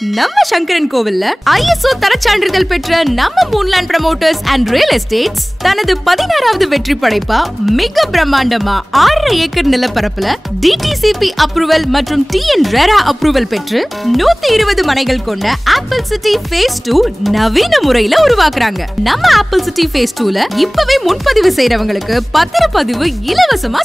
நம்ம சங்கரன் கோவில்ல ஐஎஸ்ஓ தரச்சான்றிதழ் பெற்ற நம்ம Moonland promoters and real estates தனது பதினாறாவது வெற்றி படைப்பா மிக பிரம்மாண்டமா ஆறரை ஏக்கர் நிலப்பரப்புல டிடிசிபி அப்ரூவல் மற்றும் டிஎன் ரெரா அப்ரூவல் பெற்று நூத்தி இருபது மனைகள் கொண்ட ஆப்பிள் சிட்டி ஃபேஸ் டூ நவீன முறையில உருவாக்குறாங்க. நம்ம ஆப்பிள் சிட்டி ஃபேஸ் டூல இப்பவே முன்பதிவு செய்றவங்களுக்கு பத்திரப்பதிவு இலவசமா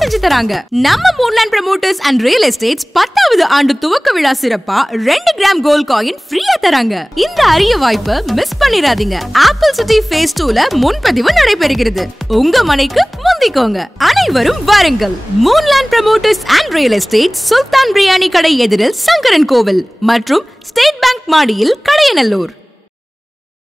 செஞ்சு தராங்க. நம்ம Moonland promoters and real estates பத்தாவது ஆண்டு துவக்க விழா சிறப்பா ரெண்டு கிராம் கோல்ட் காயின் ஃப்ரீயா தராங்க. இந்த அரிய வாய்ப்பை மிஸ் பண்ணிராதீங்க. ஆப்பிள் சிட்டி ஃபேஸ் 2ல முன்பதிவு நடைபெறுகிறது. உங்க மனைக்கு முந்திக்கோங்க. அனைவரும் வாருங்கள். Moonland promoters and real estate Sultan Biryani கடை எதிரில் சங்கரன் கோவில் மற்றும் ஸ்டேட் பேங்க் மாடியில் கடையநல்லூர்.